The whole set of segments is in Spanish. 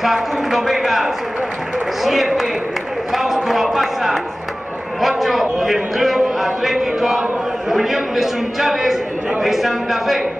Facundo Vega, 7, Fausto Apaza, 8, y el Club Atlético Unión de Sunchales de Santa Fe.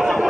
Acabou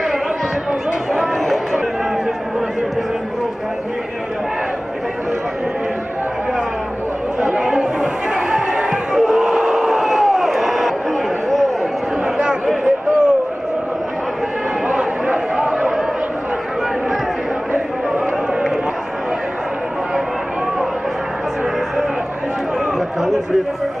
комплекс.